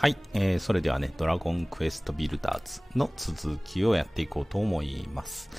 はい、えー、それではね、ドラゴンクエストビルダーズの続きをやっていこうと思います。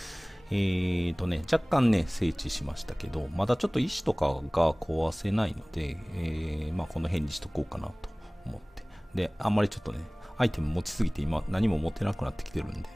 えーとね、若干ね、整地しましたけど、まだちょっと石とかが壊せないので、えー、まあこの辺にしとこうかなと思って。で、あんまりちょっとね、アイテム持ちすぎて今何も持てなくなってきてるんで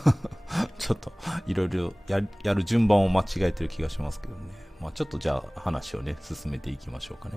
ちょっといろいろやる順番を間違えてる気がしますけどね。まあちょっとじゃあ話をね、進めていきましょうかね。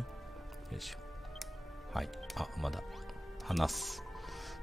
よいしょ。はい。あ、まだ話す。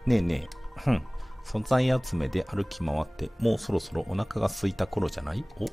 ねえねえ、うん。素材集めで歩き回って、もうそろそろお腹が空いた頃じゃない？お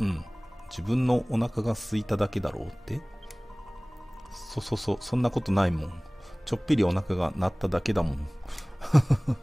うん。自分のお腹が空いただけだろうって？そうそうそう、そんなことないもん。ちょっぴりお腹が鳴っただけだもん。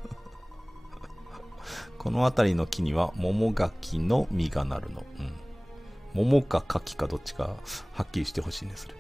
この辺りの木には桃柿の実がなるの。うん。桃か柿かどっちかはっきりしてほしいね、それ。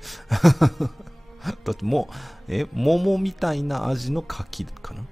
だってもう、え、桃みたいな味の柿かな？っ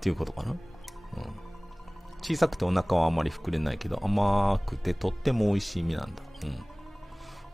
ていうことかな、うん、小さくてお腹はあまり膨れないけど、甘くてとっても美味しい実なんだ。うん。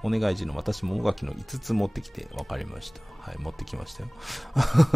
お願い時の私、桃柿の5つ持ってきて分かりました。はい、持ってきましたよ。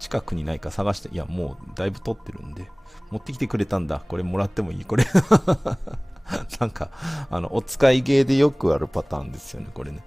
近くにないか探して、いや、もうだいぶ取ってるんで、持ってきてくれたんだ。これもらってもいい？これ なんか、あの、お使い芸でよくあるパターンですよね、これね。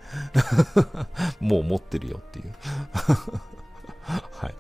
もう持ってるよっていう はい。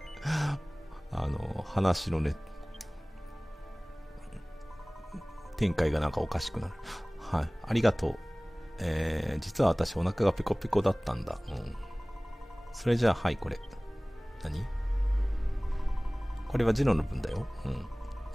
あの、話のね、展開がなんかおかしくなる。はい。ありがとう。えー、実は私お腹がペコペコだったんだ。うん。それじゃあ、はい、これ。何？これはジロの分だよ。うん。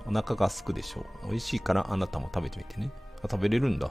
お腹がすくでしょう。美味しいからあなたも食べてみてね。食べれるんだ。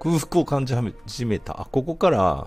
空腹を感じ始めた。あ、ここから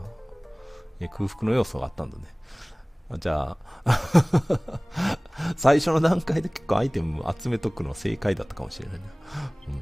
え空腹の要素があったんだね。じゃあ 最初の段階で結構アイテム集めとくの正解だったかもしれないな。うん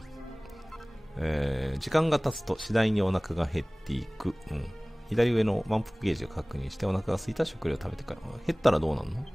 えー、時間が経つと次第にお腹が減っていく。うん、左上の満腹ゲージを確認してお腹が空いた食料を食べてから。減ったらどうなんの？減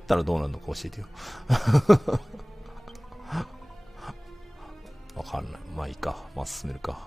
ったらどうなんのか教えてよ。わかんない。まあいいか。まあ進めるか。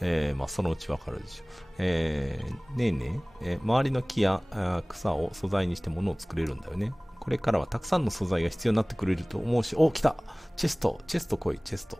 えー、まあそのうちわかるでしょう。えー、ねえねえ、えー、周りの木や草を素材にして物を作れるんだよね。これからはたくさんの素材が必要になってくれると思うし、お、来たチェストチェスト来い、チェスト。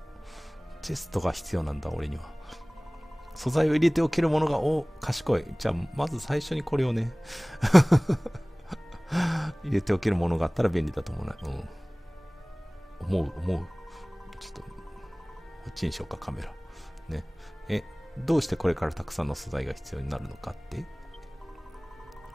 チェストが必要なんだ、俺には。素材を入れておけるものが、お、賢い。じゃあ、まず最初にこれをね 入れておけるものがあったら便利だと思うな。うん。思う、思う。ちょっと、っちにしようか、カメラ。ね。え、どうしてこれからたくさんの素材が必要になるのかって？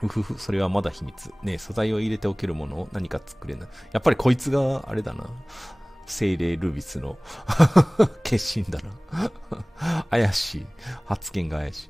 うふふ、それはまだ秘密。ね素材を入れておけるものを何か作れない。やっぱりこいつが、あれだな。精霊ルビスの 化身だな 怪しい。発言が怪しい。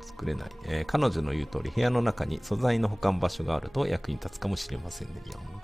うん、作れない、えー、彼女の言う通り、部屋の中に素材の保管場所があると役に立つかもしれませんね。いやもう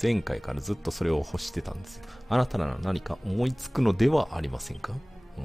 前回からずっとそれを欲してたんですよ。あなたなら何か思いつくのではありませんか、うん、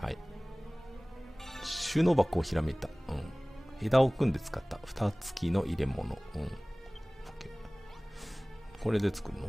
はい。収納箱をひらめいた。うん。枝を組んで使った蓋付きの入れ物。うん。これで作るの？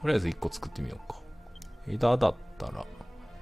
とりあえず1個作ってみようか。枝だったら、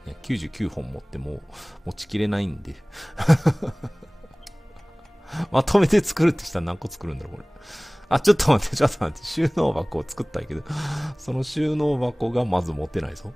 ね、99本持っても持ちきれないんでまとめて作るってしたら何個作るんだろう、これ。あ、ちょっと待って、ちょっと待って。収納箱を作ったんやけど、その収納箱がまず持ってないぞ。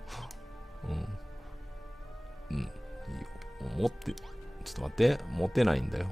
うん。うん。いいよ。持って、ちょっと待って。持てないんだよ。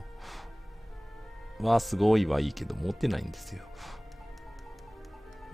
わあ、すごいはいいけど、持てないんですよ。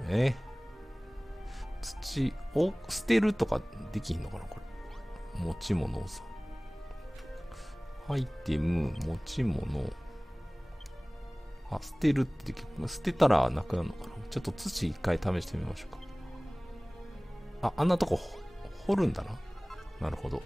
え？土を捨てるとかできんのかなこれ。持ち物をさ。アイテム、持ち物。あ、捨てるって結構捨てたらなくなるのかな？ちょっと土一回試してみましょうか。あ、あんなとこ掘るんだな。なるほど。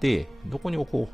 で、どこに置こ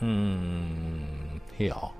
う？うーん、部屋ま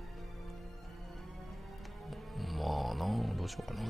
あなどうしようかな。ち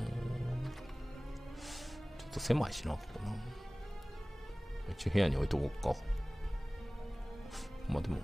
ょっと狭いしな、ここな。一応部屋に置いとこうか。まあでも、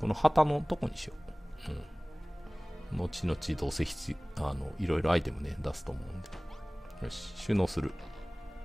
この旗のとこにしよう。うん。後々どうせ必あの、いろいろアイテムね、出すと思うんで。よし、収納する。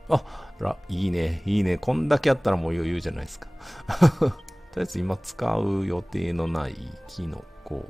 あ、ら、いいね、いいね。こんだけあったらもう余裕じゃないですか。とりあえず今使う予定のないキノコ。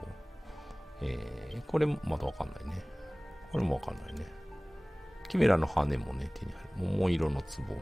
えー、これもまだわかんないね。これもわかんないね。キメラの羽もね、手に入る。桃色のつぼ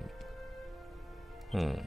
み。うん。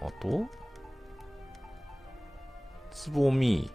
あと、つぼみ、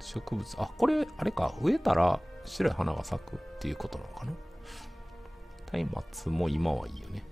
植物。あ、これ、あれか。植えたら白い花が咲くっていうことなのかな。松明も今はいいよね。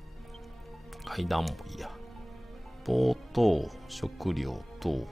階段もいいや。棒と食料と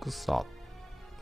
草は、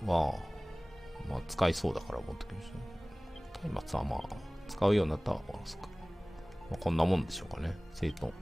まあ、使いそうだから持ってきましたね。松明はまあ、使うようになったら、まあ、こんなもんでしょうかね。整頓。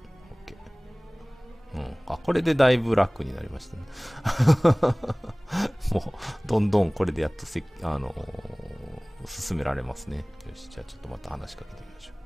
うん。あ、これでだいぶ楽になりましたね。もう、どんどんこれでやっとせ、あのー、進められますね。よし、じゃあちょっとまた話しかけてみましょう。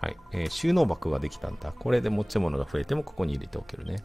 はい。えー、収納箱ができたんだ。これで持ち物が増えてもここに入れておけるね。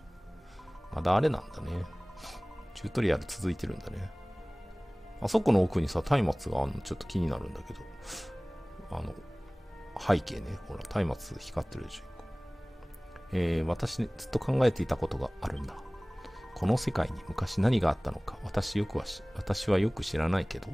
まだあれなんだね。チュートリアル続いてるんだね。あそこの奥にさ、松明があるのちょっと気になるんだけど。あの、背景ね。ほら、松明光ってるでしょ。えー、私、ね、ずっと考えていたことがあるんだ。この世界に昔何があったのか私よくは私はよく知らないけど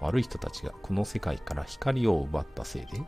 悪い人たちがこの世界から光を奪ったせいで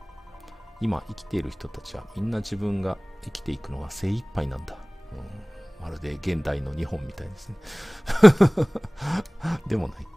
今生きている人たちはみんな自分が生きていくのが精一杯なんだ。うん、まるで現代の日本みたいですね。でもない、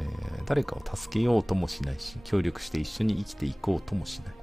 えー、誰かを助けようともしないし、協力して一緒に生きていこうともしない。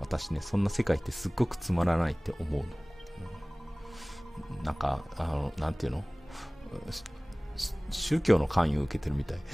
私ね、そんな世界ってすっごくつまらないって思うの。うん、なんか、あの、なんていうの？宗教の関与を受けてるみたい。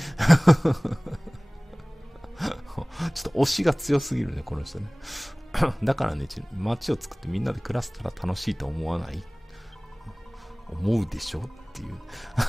ちょっと推しが強すぎるね、この人ね。だからね、街を作ってみんなで暮らせたら楽しいと思わない？思うでしょっていう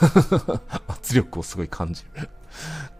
圧力をすごい感じ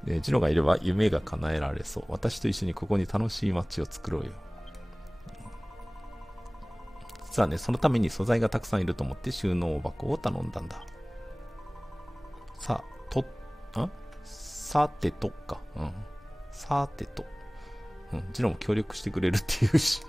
る、ジノがいれば夢が叶えられそう。私と一緒にここに楽しい街を作ろうよ。実はね、そのために素材がたくさんいると思って収納箱を頼んだんだ。さ、と、ん？さてとか。うん。さてと。うん、ジロも協力してくれるっていうし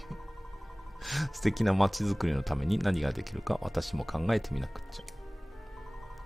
素敵な街づくりのために何ができるか私も考えてみなくっちゃ。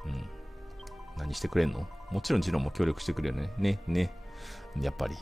うん。何してくれんの？もちろんジロも協力してくれるね。ね、ね。やっぱり、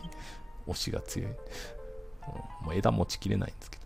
推しが強い。うん、もう枝持ちきれないんですけど。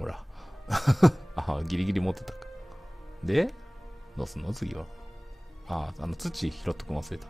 ほら。あ あ、ギリギリ持ってたか。で、どうすんの？次は。あ、ああの土拾っとく忘れた。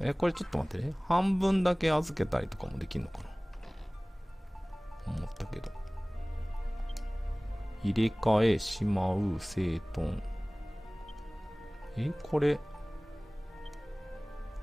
え、これちょっと待ってね。半分だけ預けたりとかもできんのかな？思ったけど。入れ替え、しまう、整頓。え、これ、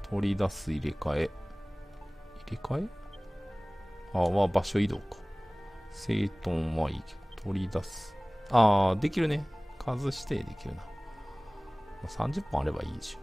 取り出す、入れ替え。入れ替え？ああ、場所移動か。整頓はいいけど、取り出す。ああ、できるね。数指定できるな。30本あればいいでしょ。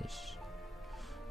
うん、よし。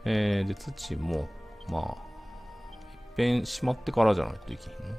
えー、で、土も、まあ、いっぺんしまってからじゃないといけへんの。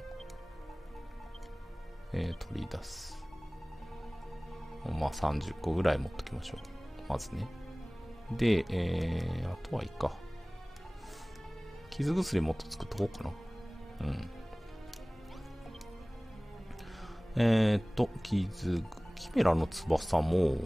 えー、取り出す。まあ、30個ぐらい持っときましょう。まずね。で、えー、あとはいいか。傷薬もっと作っとこうかな。うん。えー、っと、傷、キメラの翼も、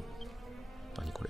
何これ？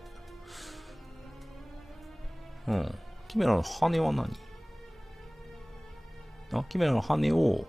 うん。キメラの羽は何？あ、キメラの羽を、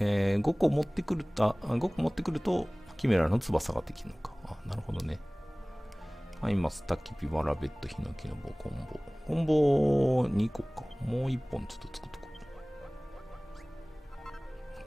えー、5個持ってくると、5個持ってくると、キメラの翼ができるのか。あ、なるほどね。はい、マスタキピバラベット、ヒノキの棒、コンボ。コンボ2個か。もう1本ちょっと作っとこう。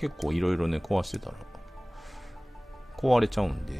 結構いろいろね、壊してたら、壊れちゃうんで、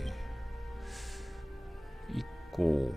1個、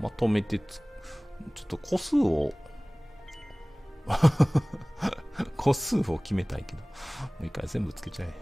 まとめて、ちょっと個数を 個数を決めたいけど、もう一回全部つけちゃえ。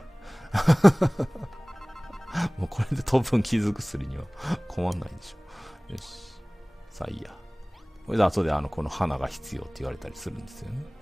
もうこれで当分傷薬には困んないでしょ。よし。さあいいや。これで後であの、この花が必要って言われたりするんですよね。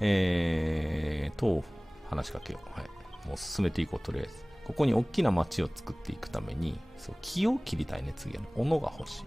えーと、話しかけよう。はい。もう進めていこう、とりあえず。ここに大きな町を作っていくために、そう木を切りたいね、次は、ね。斧が欲しい。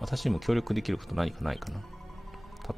私にも協力できること何かないかな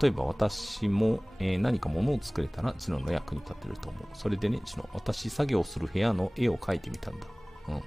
例えば私も、えー、何か物を作れたらジノの役に立てると思う。それでね、ジノ、私作業する部屋の絵を描いてみたんだ。うん。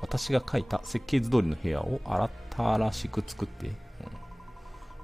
私が描いた設計図通りの部屋を新しく作って、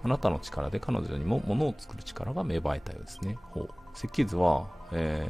あなたの力で彼女にも物を作る力が芽生えたようですね。ほう。設計図は、え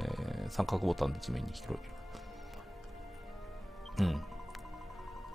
ー、三角ボタンで地面に広げる。うん。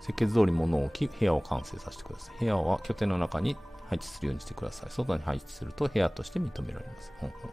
設計図通り物を置き、部屋を完成させてください。部屋は拠点の中に配置するようにしてください。外に配置すると部屋として認められます。ほんほん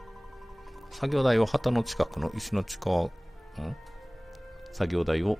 作業台を旗の近くの石の近ん？作業台を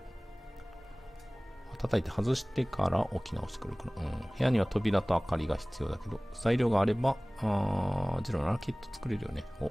叩いて外してから置き直してくるかな。うん。部屋には扉と明かりが必要だけど、材料があれば、あー、ジローならきっと作れるよね。お。OK。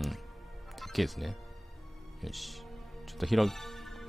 うん。設計ですね。よし。ちょっと広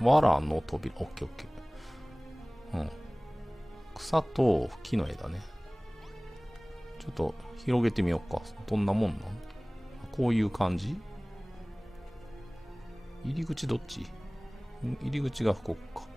わらの扉。オッケーオッケー。うん。草と木の枝ね。ちょっと広げてみようか。どんなもんなん？こういう感じ？入り口どっち？入り口がここか。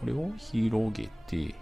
これを広げて、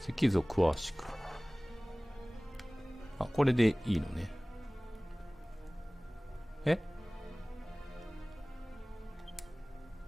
石像詳しく。あ、これでいいのね。え？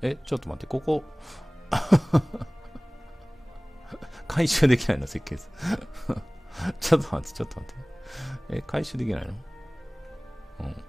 え、ちょっと待って、ここ、回収できないの、設計図。ちょっと待って、ちょっと待って。え、回収できないの？うん。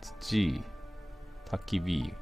土、焚き火。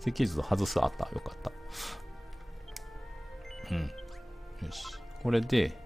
設計図外すあった。よかった。うん。よし。これで、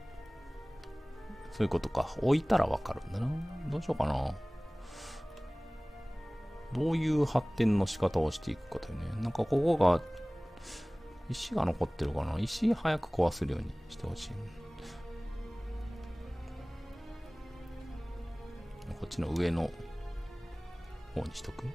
そういうことか。置いたらわかるんだな。どうしようかな。どういう発展の仕方をしていくかだよね。なんかここが石が残ってるかな石早く壊せるようにしてほしい。こっちの上の方にしとく？うん、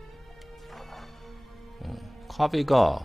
壁が、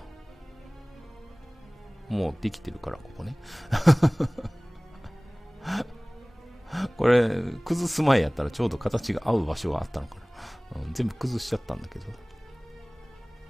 もうできてるから、ここね。これ、崩す前やったらちょうど形が合う場所があったのかな。うん、全部崩しちゃったんだけど。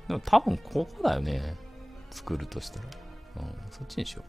でも多分ここだよね。作るとしたら。うん、そっちにしよう。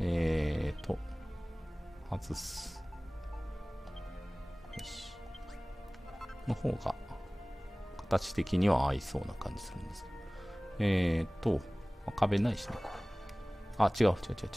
えーと、外す。よし。の方が、形的には合いそうな感じするんですけど。えーと、壁ないしね、これ。あ、違う、違う、違う、違う。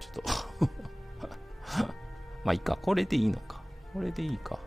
ちょっと まあいいか。これでいいのか。これでいいか。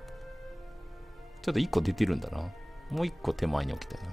ちょっと1個出てるんだな。もう1個手前に置きたい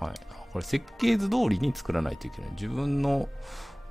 な。はい。これ設計図通りに作らないといけない。自分の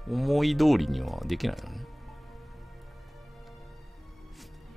思い通りにはできないのね。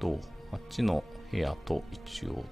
と、あっちの部屋と一応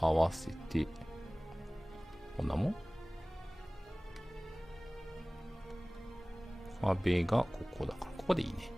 合わせて、こんなもん？壁がここだから、ここでいいね。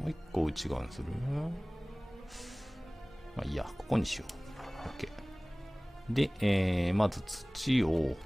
もう一個内側にする？まあいいや、ここにしよう。OK。で、えー、まず土を、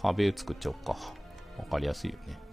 壁を作っちゃおうか。わかりやすいよね。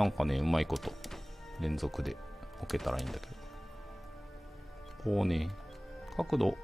なんかね、うまいこと、連続で置けたらいいんだけど。こうね、角度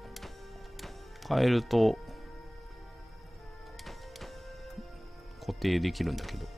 変えると、固定できるんだけど。よ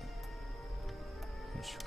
いしょ。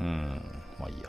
うん、まあいいや。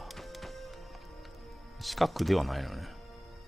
四角ではないのね。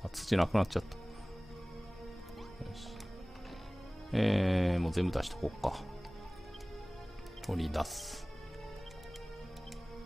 あ、土なくなっちゃった。えー、もう全部出しとこうか。取り出す。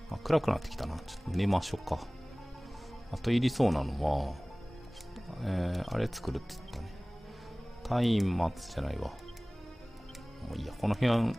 あ、暗くなってきたな。ちょっと寝ましょうか。あといりそうなのは、えー、あれ作るって言ったね。松明じゃないわ。もういいや、この辺、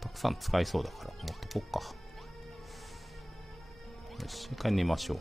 たくさん使いそうだから、持っとこっか。よし、一回寝ましょう。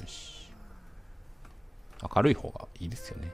よし。明るい方がいいですよね。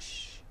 し。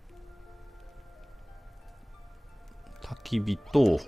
焚き火と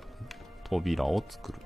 扉を作る。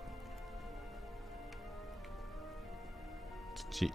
土。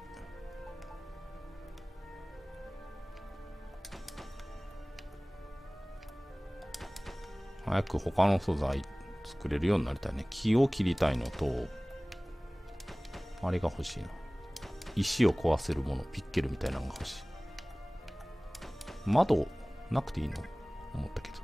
早く他の素材作れるようになりたいね。木を切りたいのと、あれが欲しいな。石を壊せるもの、ピッケルみたいなのが欲しい。窓なくていいの？思ったけど。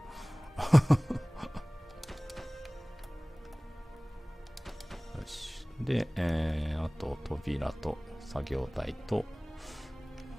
よし。で、えー、あと扉と作業台と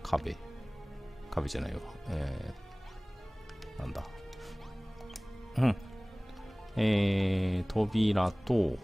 壁。壁じゃないわ。えー、なんだ。うん。えー、扉と、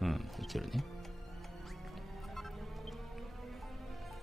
うん、いけるね。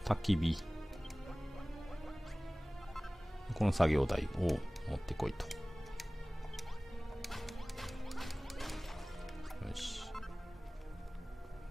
焚き火。この作業台を持ってこいと。よし。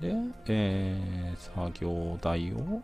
で、えー、作業台をこ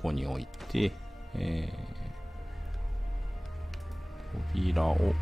こに置いて、えー、扉をこ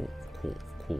う、こう、こ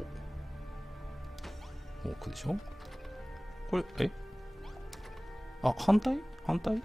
う、置くでしょ？これ、え？あ、反対？反対？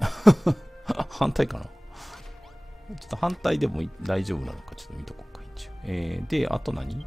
反対かな？ちょっと反対でも大丈夫なのか？ちょっと見とこうか、一応。えー、で、あと何？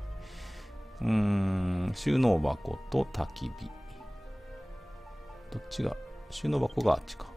うーん、収納箱と焚き火。どっちが？収納箱があっちか。よ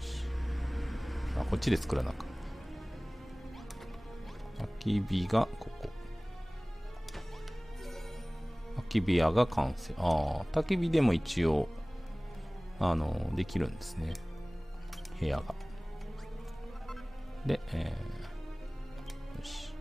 し。あ、こっちで作らなか。焚き火がここ。焚き火屋が完成。ああ、焚き火でも一応、あの、できるんですね。部屋が。で、えー、よし。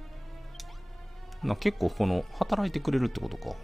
な結構この、働いてくれるってことか。OK。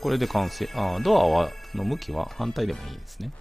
これで完成。あドアは、の向きは反対でもいいんですね。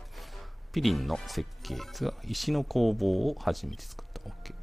ピリンの設計図が石の工房を初めて作った。OK。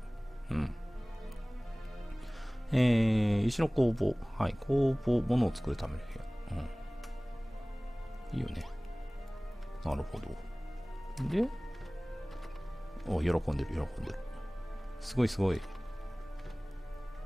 うん。えー、石の工房。はい。工房、物を作るための部屋。うん。いいよね。なるほど。で、お、喜んでる、喜んでる。すごいすごい。ち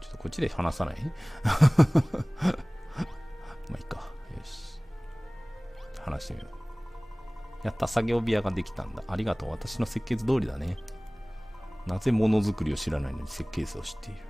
ょっとこっちで話さない？まあいいか。よし。話してみよう。やった、作業部屋ができたんだ。ありがとう。私の設計図通りだね。なぜものづくりを知らないのに設計図を知っている？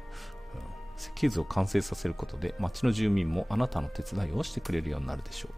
うん、設計図を完成させることで町の住民もあなたの手伝いをしてくれるようになるでしょう。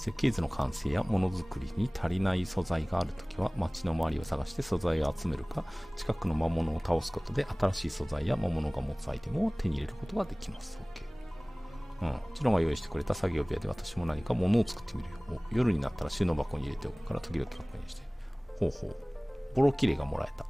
設計図の完成やものづくりに足りない素材があるときは街の周りを探して素材を集めるか近くの魔物を倒すことで新しい素材や魔物が持つアイテムを手に入れることができます。OK。うん。チロが用意してくれた作業部屋で私も何か物を作ってみるよ。夜になったら収納箱に入れておくから時々確認して。ほうほう。ボロキレがもらえた。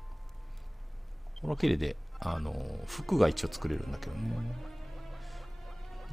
ボロキレで、あの、服が一応作れるんだけどね。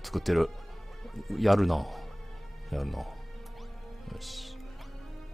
作ってる。やるな。やるな。し。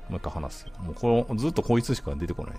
もう一回話す。もうこのずっとこいつしか出てこない。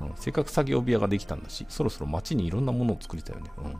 うん、せっかく作業部屋ができたんだし、そろそろ街にいろんなものを作りたいよね。うん。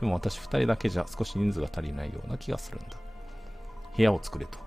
でも私2人だけじゃ少し人数が足りないような気がするんだ。部屋を作れと。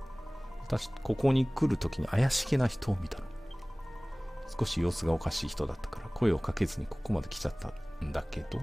私、ここに来るときに怪しげな人を見たの。少し様子がおかしい人だったから声をかけずにここまで来ちゃったんだけど、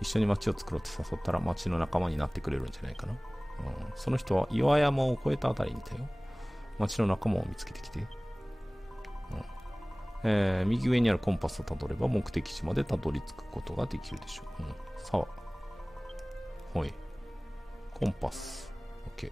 一緒に街を作ろうって誘ったら街の仲間になってくれるんじゃないかな。うん、その人は岩山を越えたあたりにいたよ。街の仲間を見つけてきて。うんえー、右上にあるコンパスをたどれば目的地までたどり着くことができるでしょう。うん。さあ。はい。コンパス。OK。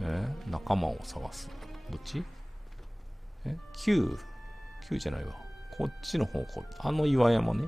えー、仲間を探す。どっち？え ?9。9じゃないわ。こっちの方向。あの岩山ね。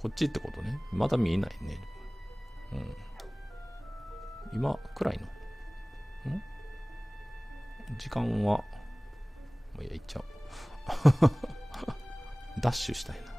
こっちってことね。まだ見えないね。うん。今、暗いの？ん？時間は、もういや、行っちゃおう。ダッシュしたいな。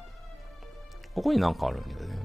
ここになんかあるんだよね。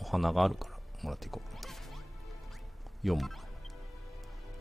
お花があるから、もらっていこう。4番。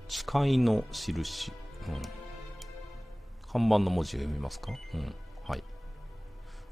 誓いの印。うん。看板の文字を読みますか？うん。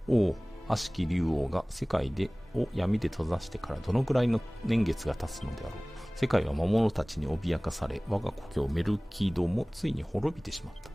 はい。王悪しき竜王が世界でを闇で閉ざしてからどのくらいの年月が経つのであろう。世界は魔物たちに脅かされ、我が故郷メルキードもついに滅びてしまった。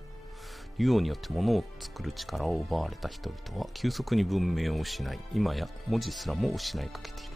竜王によって物を作る力を奪われた人々は急速に文明を失い、今や文字すらも失いかけている。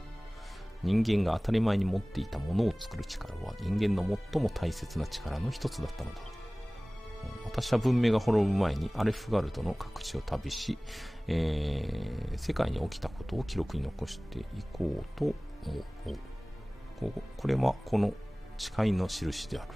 人間が当たり前に持っていたものを作る力は人間の最も大切な力の一つだったのだ。私は文明が滅ぶ前にアレフガルドの各地を旅し、えー、世界に起きたことを記録に残していこうと思う。これはこの誓いの印である。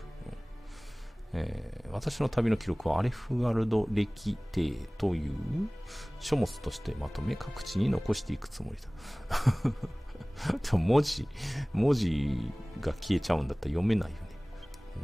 えー、私の旅の記録はアレフガルド歴帝という書物としてまとめ各地に残していくつもりだ。でも文字、文字が消えちゃうんだったら読めないよね。うん、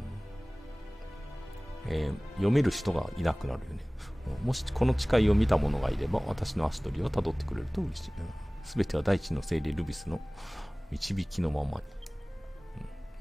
えー、読める人がいなくなるよね。もしこの誓いを見た者がいれば私の足取りを辿ってくれると嬉しい。す、べ、ては大地の精霊ルビスの導きのままに。うん、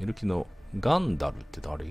メルキのガンダルって誰？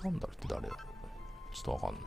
ガンダルって誰だ？ちょっとわかんない。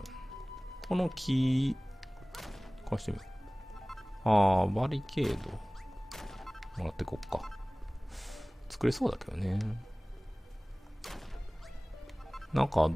この木、貸してみよう。ああ、バリケード。もらってこっか。作れそうだけどね。なんか、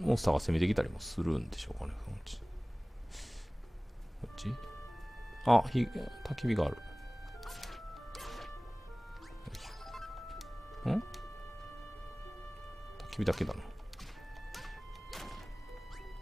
モンスターが攻めてきたりもするんでしょうかね、こっち。こっちあ、ひ、焚き火がある。ん？焚き火だけだな。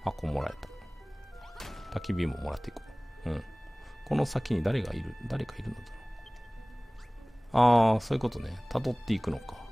箱もらえた。焚き火ももらっていこう。うん。この先に誰がいる、誰かいるのだろう。ああ、そういうことね。辿っていくのか。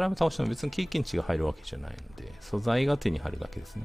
ライム倒しても別に経験値が入るわけじゃないので、素材が手に入るだけですね。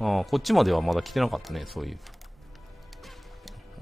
ああ、こっちまではまだ来てなかったね、そういう。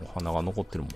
お花が残ってるもん。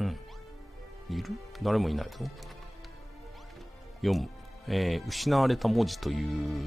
うん。いる？誰もいないぞ。読む。えー、失われた文字という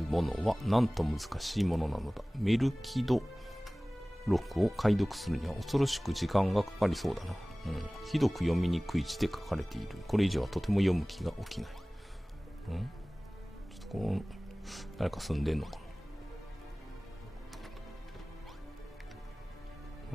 ものはなんと難しいものなのだ。メルキド録を解読するには恐ろしく時間がかかりそうだな。うん。ひどく読みにくい字で書かれている。これ以上はとても読む気が起きない。うんちょっとこの、誰か住んでんのかな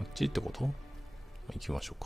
あっちってこと？行きましょ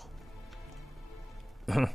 うか。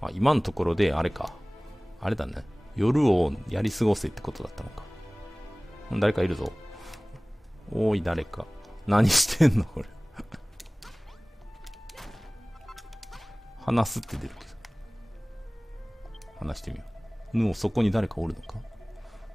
あ、今のところで、あれか。あれだね。夜をやり過ごせってことだったのか。誰かいるぞ。おい、誰か。何してんのこれ。話すって出るけど。話してみよう。もうそこに誰かおるのか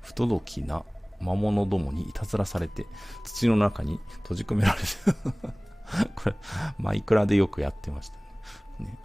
不届きな魔物どもにいたずらされて、土の中に閉じ込められてる これ、マイクラでよくやってました。ね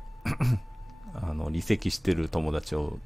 あの、離席してる友達を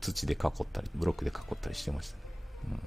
土で囲ったり、ブロックで囲ったりしてましたね。うん、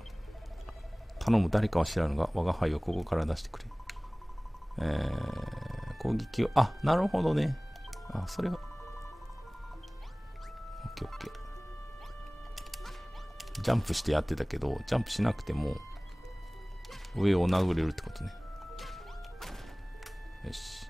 頼む誰かは知らぬが、我が輩をここから出してくれ。えー、攻撃を、あ、なるほどね。あ、それは、オッケーオッケー。ジャンプしてやってたけど、ジャンプしなくても、上を殴れるってことね。よし。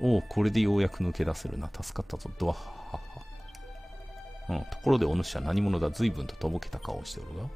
おお、これでようやく抜け出せるな。助かったぞ。ドアッハッハ。うん。ところでお主は何者だ随分ととぼけた顔をしておるが。うん。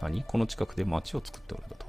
何？この近くで町を作っておるだと。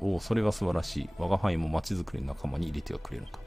うん、おお、それは素晴らしい。我が輩も町づくりの仲間に入れてはくれるのか。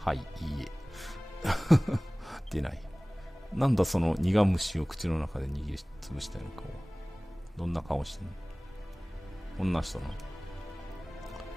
はい、いいえ。出ない。なんだその苦虫を口の中で握りつぶしたような顔。どんな顔してんの？こんな人なの？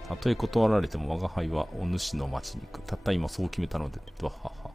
たとえ断られても我が輩はお主の町に行く。たった今そう決めたので、わはは。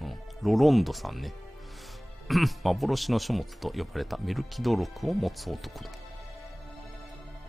うん。ロロンドさんね。幻の書物と呼ばれたメルキド録を持つ男だ。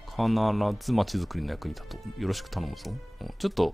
必ず町づくりの役に立とう。よろしく頼むぞ。うん、ちょっと、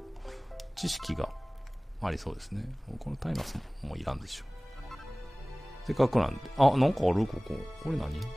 知識がありそうですね。このタイマスももういらんでしょう。せっかくなんで。あ、なんかある？ここ。これ何？こ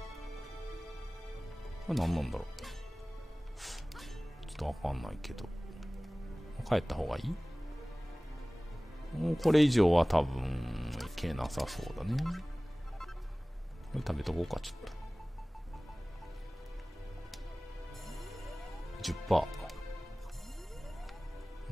れ何なんだろう。っとわかんないけど。帰った方がいい？もうこれ以上は多分、いけなさそうだね。これ食べとこうか、ちょっと。10%。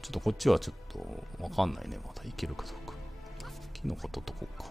ちょっとこっちはちょっとわかんないね。まだいけるかどうか。キノコ取っとこうか。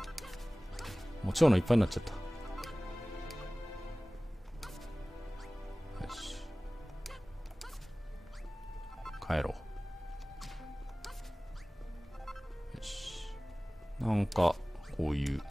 もちろんいっぱいになっちゃった。帰ろう。よし。なんか、こういう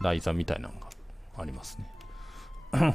台座みたいなのがありますね。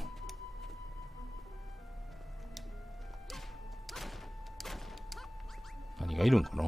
何がいるんかな？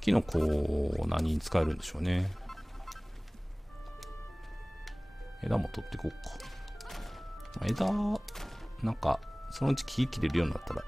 キノコ何に使えるんでしょうね。枝も取っていこうか。枝、なんか、そのうち木切れるようになったら、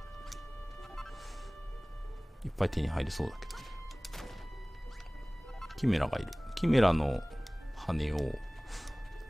いっぱい手に入りそうだけど。キメラがいる。キメラの羽を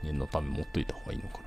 念のため持っといた方がいいのかな。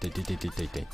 痛い痛い痛い痛い痛い。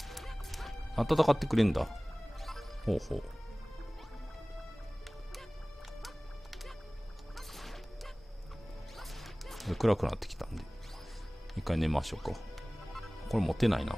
暖かってくれんだ。ほうほう。暗くなってきたんで、一回寝ましょうか。これ持てないな。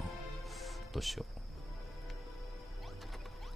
どうしよ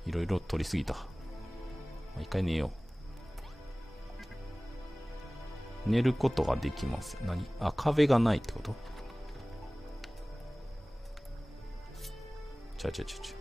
う。いろいろ取りすぎた。一回寝よう。寝ることができます。何？あ、壁がないってこと？ちゃちゃちゃちゃ。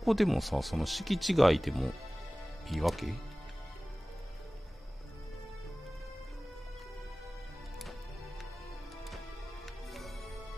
ここでもさ、その敷地外でもいいわけ？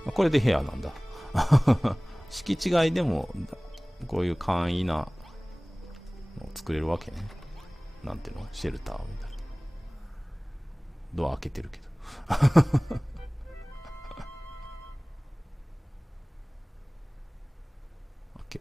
これで部屋なんだ。敷地外でも、こういう簡易なのを作れるわけね。なんていうの？シェルターみたいな。ドア開けてるけど。OK。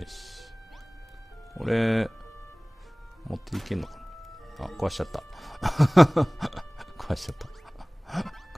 よし。これ、持っていけんのかな？あ、壊しちゃった。壊しちゃった。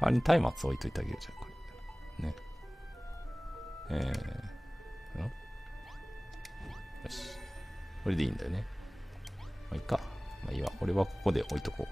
代わりに松明置いといてあげるじゃん、これ。ね。えー、よし。これでいいんだよね。まあいいか。まあいいわ。これはここで置いとこ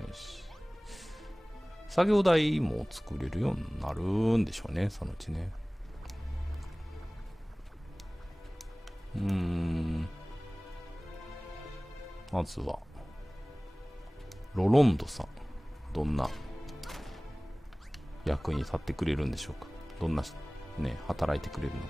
う。よし。作業台も作れるようになるんでしょうね、そのうちね。うーん。まずは、ロロンドさん。どんな役に立ってくれるんでしょうか？どんなね働いてくれるのか。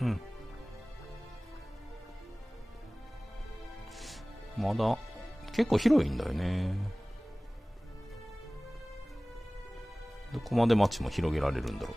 うん。まだ結構広いんだよね。どこまで街も広げられるんだろ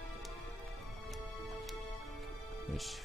う。よし。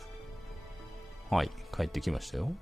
はい、帰ってきましたよ。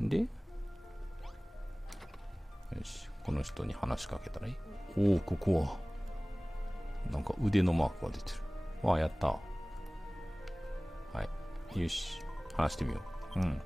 で、よし、この人に話しかけたらいいおお、ここは、なんか腕のマークが出てる。わあ、やった。はい、よし、話してみよう。うん。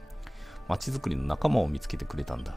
街づくりの仲間を見つけてくれたんだ。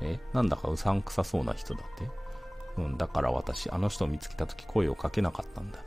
うん。え、なんだかうさんくさそうな人だって？うん、だから私、あの人を見つけた時声をかけなかったんだ。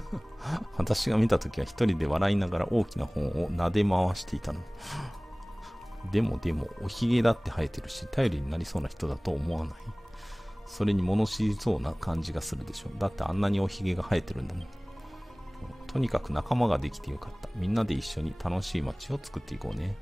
私が見た時は一人で笑いながら大きな本を撫で回していたの。でもでも、おひげだって生えてるし、頼りになりそうな人だと思わない？それに物知りそうな感じがするでしょ。だってあんなにおひげが生えてるんだもん。とにかく仲間ができてよかった。みんなで一緒に楽しい街を作っていこうね。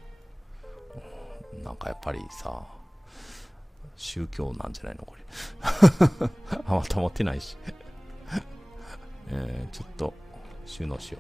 なんかやっぱりさ、宗教なんじゃないのこれ。あ、また持ってないしえー、ちょっと収納しよ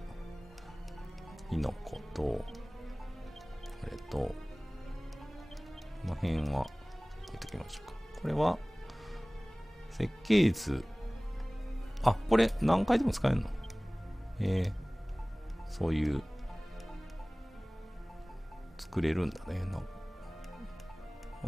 う。キノコと、これと、この辺は置いときましょうか。これは、設計図。あ、これ何回でも使えるの？えー、そういう、作れるんだね。なんか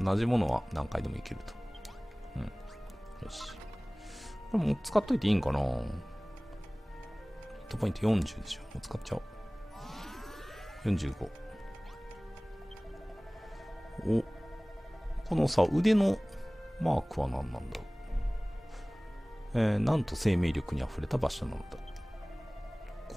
同じものは何回でもいけると。うん。よし。これも使っといていいんかなヒットポイント40でしょ。もう使っちゃおう。45。お、このさ、腕のマークは何なんだ？ろう。えー、なんと生命力に溢れた場所なのだ。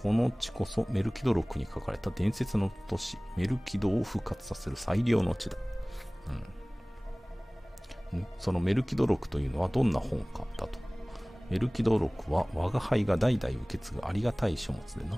この地こそメルキド録に書かれた伝説の都市、メルキドを復活させる最良の地だ。うん。そのメルキド録というのはどんな本かだと。メルキド録は我が輩が代々受け継ぐありがたい書物でな。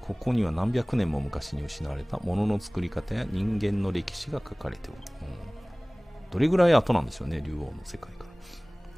ここには何百年も昔に失われたものの作り方や人間の歴史が書かれておる。うん、どれぐらい後なんでしょうね、竜王の世界から。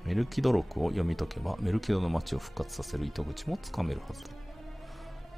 メルキド録を読み解けば、メルキドの街を復活させる糸口もつかめるはずだ。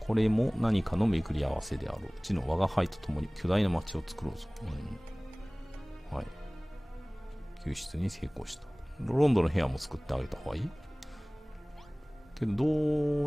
これも何かの巡り合わせであろう。地の我が輩と共に巨大な町を作ろうぞ。うん、はい。救出に成功した。ロンドンの部屋も作ってあげた方がいい？けど、ど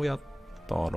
うやったら、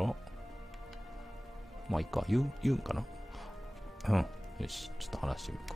まあいいか、言う、言うんかな？うん。よし、ちょっと話してみるか。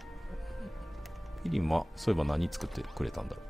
ピリンは、そういえば何作ってくれたんだろう？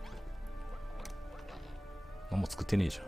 何も作ってねえじゃん。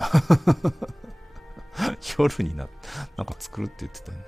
夜になって、なんか作るって言ってたよね。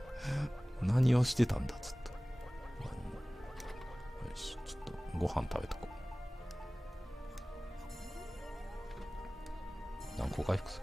何をしてたんだ、ずっと。よし、ちょっとご飯食べとこう。何個回復す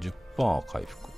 る ?10% 回復。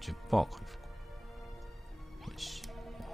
10%回復。よし、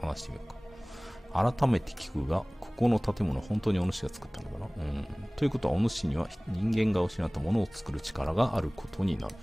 話してみようか。改めて聞くが、ここの建物本当にお主が作ったのかな？うん。ということは、お主には人間が失ったものを作る力があることになる。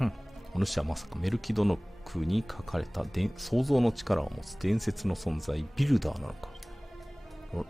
うんお主はまさかメルキドノックに書かれた想像の力を持つ伝説の存在、ビルダーなのか？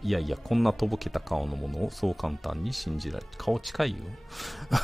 いやいや、こんなとぼけた顔のものをそう簡単に信じられる。顔近いよ。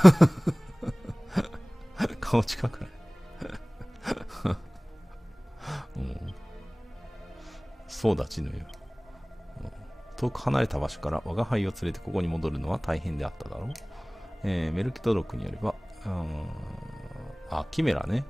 顔近くない？うん、そうだ、ちのよ、うん。遠く離れた場所から我が輩を連れてここに戻るのは大変であっただろう。えー、メルキドロクによれば、うんあ、キメラね。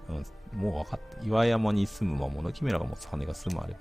うん、もう分かった。岩山に住む魔物、キメラが持つ羽が住むあれば、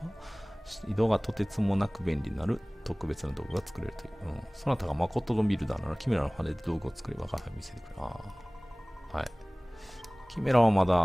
移動がとてつもなく便利になる特別な道具が作れるという。うん。そなたが誠のビルダーなら、キメラの羽で道具を作れば、我が輩見せてくれ。ああ。はい。キメラはまだ、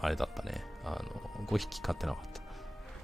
あれだったね。あの、5匹買ってなかっ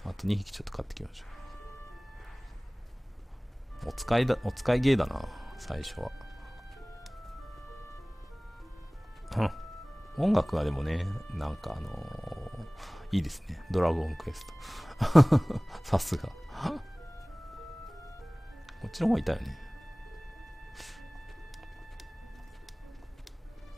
た。あと2匹ちょっと買ってきましょう。お使いだ、お使いゲーだな、最初は。音楽はでもね、なんかあの、いいですね。ドラゴンクエスト。さすが。こっちの方いたよね。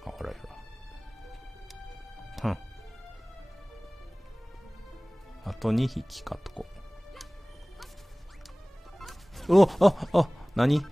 あ、ほらほら。うん。あと2匹買っとこう。おあ、あ、何？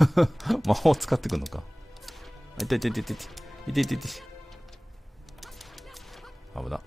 魔法使ってくんのか。あ、いたいたいたいた。いていていて。危な。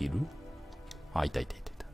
いる？あ、いたいたいたいた。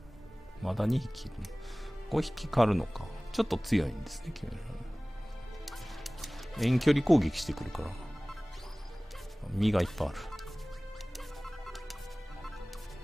まだ2匹いる、ね。5匹狩るのか。ちょっと強いんですね、遠距離攻撃してくるから。身がいっぱいある。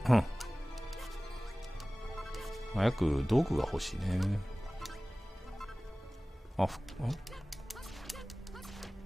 うん。早く道具が欲しいね。あ、ふ、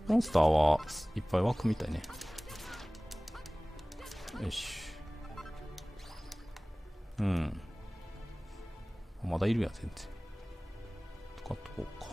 モンスターはいっぱい湧くみたいね。よし。うん。まだいるやん、全然。使っとこうか。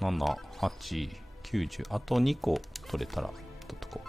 7、8、90。あと2個取れたら、取っとこ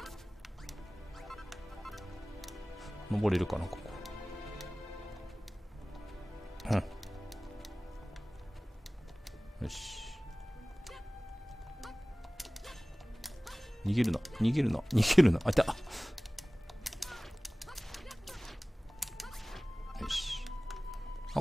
う。登れるかな、ここ。うんよし。逃げるな、逃げるな、逃げるな。あ、いた。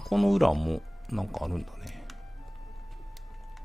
この裏もなんかあるんだね。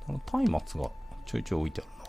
この松明がちょいちょい置いてあるな。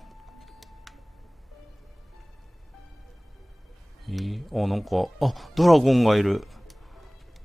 えー、あ、なんか、あ、ドラゴンがいる。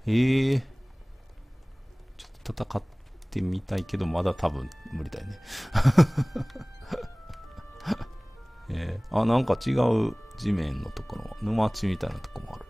えー、ちょっと戦ってみたいけど、まだ多分無理だよね。えー、あ、なんか違う地面のところ、沼地みたいなとこもある。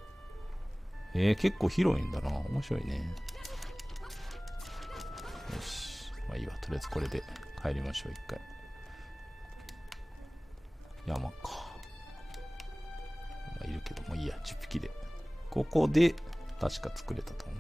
えー、結構広いんだな。面白いね。よし。まあいいわ。とりあえずこれで帰りましょう、一回。山か。まあ、いるけども、いいや、10匹で。ここで、確か作れたと思う。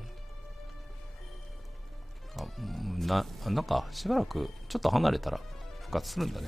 あ、な、なんか、しばらく、ちょっと離れたら、復活するんだね。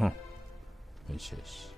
うん。よしよし。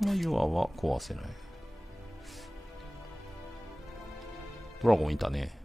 この岩は壊せない。ドラゴンいたね。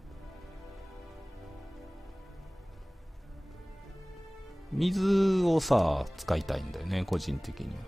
水をさ、使いたいんだよね、個人的には。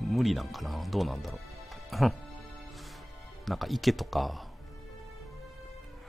無理なんかな？どうなんだろう。なんか池とか、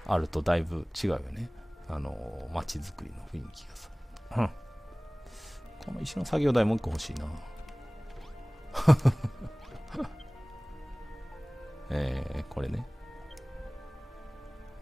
あるとだいぶ違うよね。あの、街づくりの雰囲気がさ。この石の作業台もう一個欲しいな。えー、これね。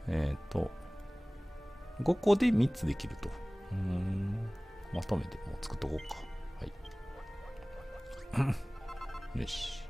えっ、ー、と、5個で3つできると。うん。まとめてもう作っとこうか。はい。よし。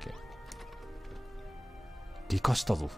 OK。理化したぞ。ん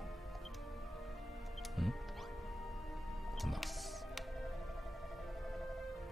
話す。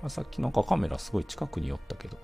さっきなんかカメラすごい近くに寄ったけど。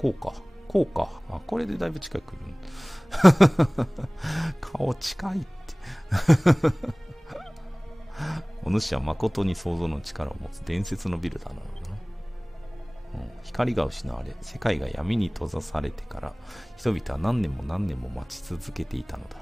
こうか。こうか。あ、これでだいぶ近くに。顔近いって お主は誠に想像の力を持つ伝説のビルダーなのだな。うん、光が失われ、世界が闇に閉ざされてから、人々は何年も何年も待ち続けていたのだ。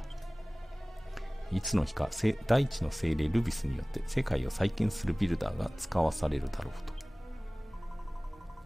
いつの日か、大地の精霊ルビスによって世界を再建するビルダーが使わされるだろうと。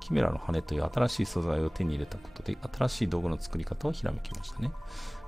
キメラの羽という新しい素材を手に入れたことで、新しい道具の作り方をひらめきましたね。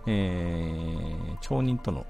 えー、町人との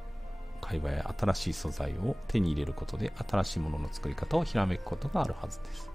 会話や新しい素材を手に入れることで新しいものの作り方をひらめくことがあるはずです。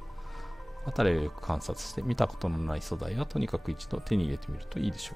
辺りをよく観察して見たことのない素材はとにかく一度手に入れてみるといいでしょ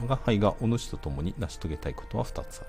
う。我が輩がお主と共に成し遂げたいことは2つある。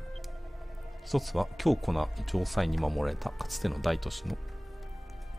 1つは強固な城塞に守られたかつての大都市の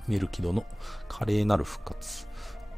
メルキドの華麗なる復活。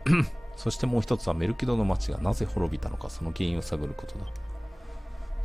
そしてもう一つはメルキドの町がなぜ滅びたのかその原因を探ることだ。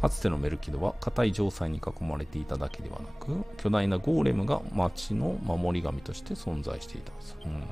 かつてのメルキドは硬い城塞に囲まれていただけではなく、巨大なゴーレムが町の守り神として存在していたんです。うん、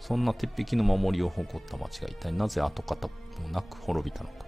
そんな鉄壁の守りを誇った町が一体なぜ跡形もなく滅びたのか。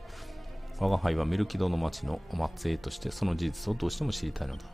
我が輩はメルキドの町の末裔としてその事実をどうしても知りたいのだ。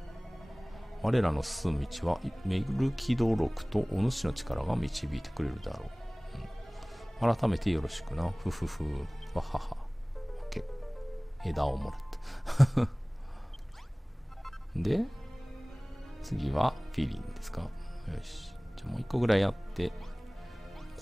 我らの進む道はメルキド録とお主の力が導いてくれるだろう。うん、改めてよろしくな。ふふふ。わはは。OK。枝をもらった。で、次はフィリンですか。よし。じゃあもう一個ぐらいやって、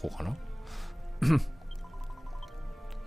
こうかな。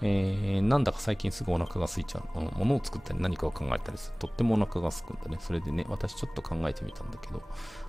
えー、なんだか最近すぐお腹が空いちゃう。ものを作ったり何かを考えたりする。とってもお腹が空くんだね。それでね、私ちょっと考えてみたんだけど、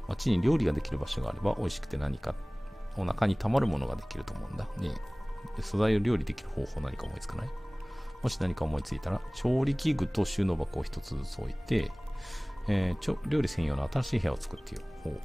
街に料理ができる場所があれば美味しくて何かお腹に溜まるものができると思うんだ。ね素材を料理できる方法何か思いつかない？もし何か思いついたら、調理器具と収納箱を一つずつ置いて、えー、料理専用の新しい部屋を作ってよ。ほう。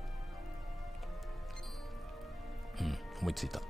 うん、思いついた。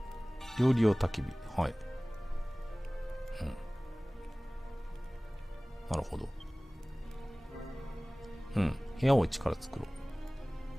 料理用焚き火。はい。なるほど。うん。部屋を一から作ろう。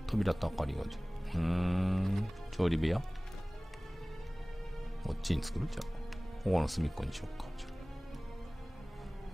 扉と明かりが。うーん。調理部屋？こっちに作る？じゃあ。ここの隅っこにしようか。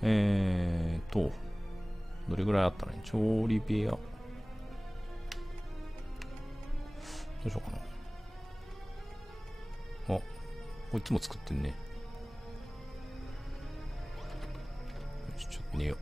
えーと、どれぐらいあったらいい？調理部屋。どうしようかな。あ、こっちも作ってんね。寝よう。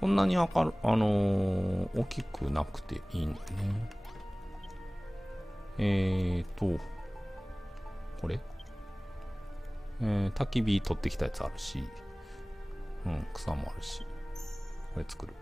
そんなに明る、あのー、大きくなくていいんだね。えーと、これ？えー、焚き火取ってきたやつあるし、うん、草もあるし。これ作る。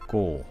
1個。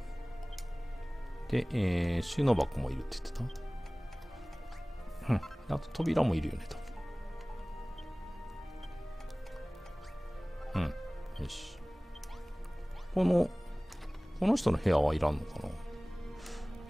で、えー、収納箱もいるって言ってた？うん。あと扉もいるよね、と。うん。よし。この、この人の部屋はいらんのかな？ちょ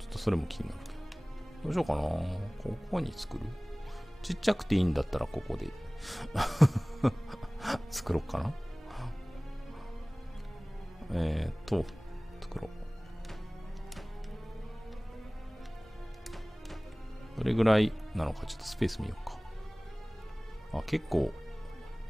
っとそれも気になるけど。どうしようかなここに作る？ちっちゃくていいんだったらここで 作ろうかな。えー、っと、作ろう。どれぐらいなのかちょっとスペース見ようか。あ、結構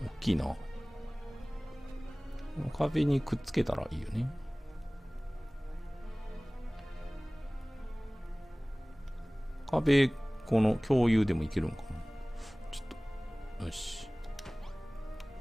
大きいな。壁にくっつけたらいいよね。壁、この共有でもいけるんかなちょっと、よし。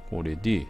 これで、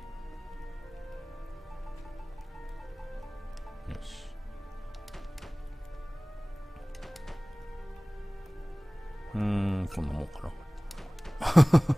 うーん、こんなもんか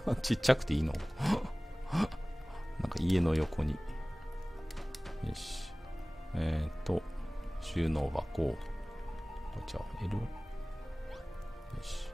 な。ちっちゃくていいの？なんか家の横に。よし。えっ、ー、と、収納箱。こっちは L? よし。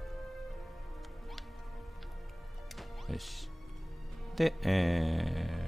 よし。で、え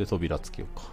で、扉つけようか。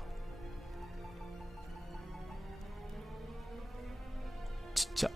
ちっちゃ。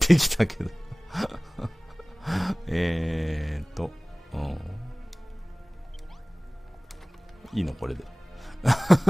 できたけどえーと、うん。いいのこれで。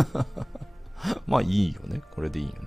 まあいいよね。これでいいよね。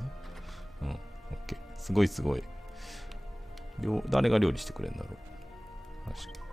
うん。オッケー。すごいすごい。誰が料理してくれるんだろう。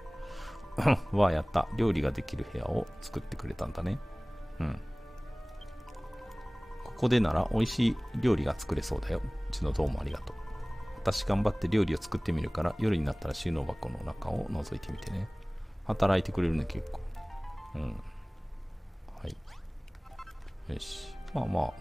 わ、やった。料理ができる部屋を作ってくれたんだね。うん。ここでなら美味しい料理が作れそうだよ。うちのどうもありがとう。私頑張って料理を作ってみるから、夜になったら収納箱の中を覗いてみてね。働いてくれるね、結構。うん。はい。よし。まあま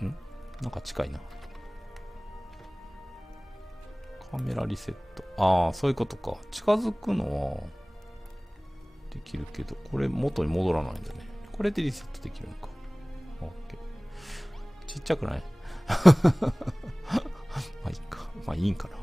あ。ん？なんか近いな。カメラリセット。ああ、そういうことか。近づくのは、できるけど、これ元に戻らないんだね。これでリセットできるのか。オッケー。ちっちゃくない？まあいいか。まあいいんかな。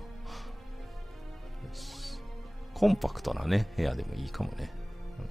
コンパクトなね、部屋でもいいかもね。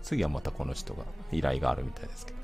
次はまたこの人が依頼があるみたいですけど。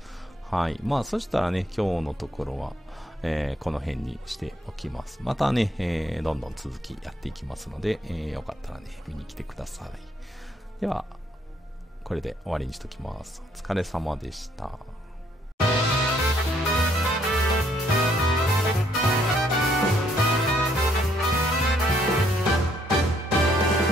はい。まあそしたらね、今日のところは、えー、この辺にしておきます。またね、えー、どんどん続きやっていきますので、えー、よかったらね、見に来てください。では、これで終わりにしときます。お疲れ様でした。